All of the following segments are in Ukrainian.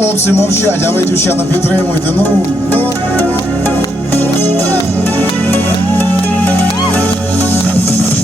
хлопці мовчать, а ви, дівчата, підтримуйте. Ну, ну.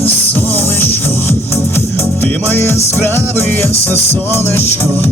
Сонечко, ти моє яскраве ясне сонечко.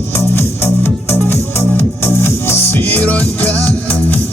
Сіронька,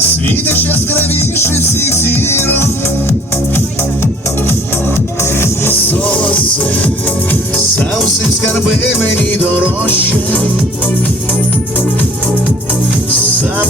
світиш яскравіше всіх зірок. Солоце, за усі скарби мені дорожче.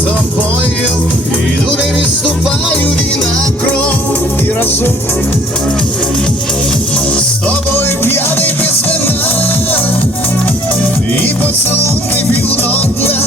За тобою іду, не відступаю ні на крок і разом з тобою п'яний без вина і поцілунки дна.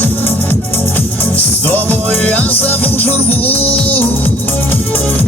З тобою я забув журбу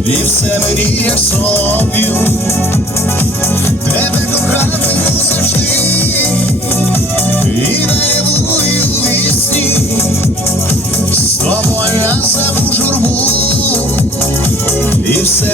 і все мені як солов'ю. Тебе кохати завжди і все.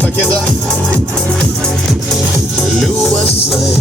Так і так. Люба знай,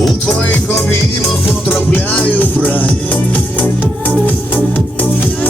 у твоїх обіймах потрапляю в рай.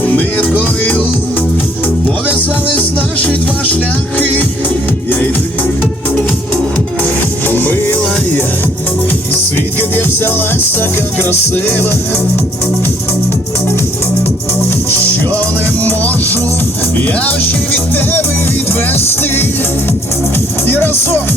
Ниткою пов'язались наші два шляхи. Я і ти, мила я, звідки ти взялась така красива, відвести. І разом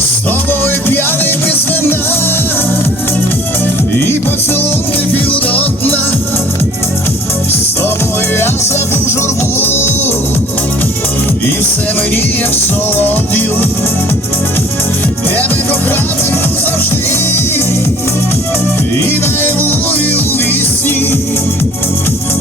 з тобою п'яний без вина і поцілунки п'ю до дна. З тобою я забув журбу і все мені як солодю. Тебе кохати завжди і наяву і у вісні.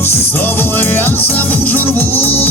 З тобою я забув журбу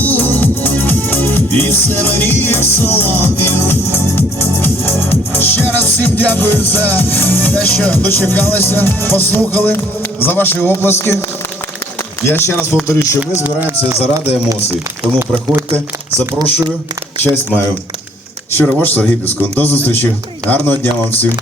Ще раз всім дякую за те, що дочекалися, послухали, за ваші оплески. Я ще раз повторю, що ми збираємося заради емоцій. Тому приходьте, запрошую, честь маю. Щиро ваш Сергій Піскун. До зустрічі. Гарного дня вам всім.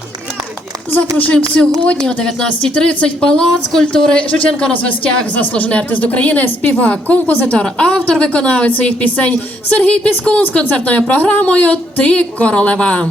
Запрошуємо сьогодні о 19.30 Палац культури Шевченка на звестях, заслужений артист України, співак, композитор, автор, виконавець своїх пісень Сергій Піскун з концертною програмою Ти королева.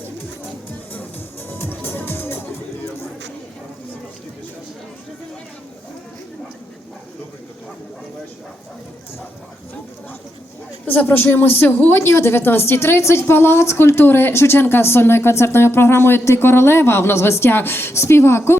Запрошуємо сьогодні о 19.30 Палац культури Шевченка з сольною концертною програмою Ти королева. В нас в гостях співак.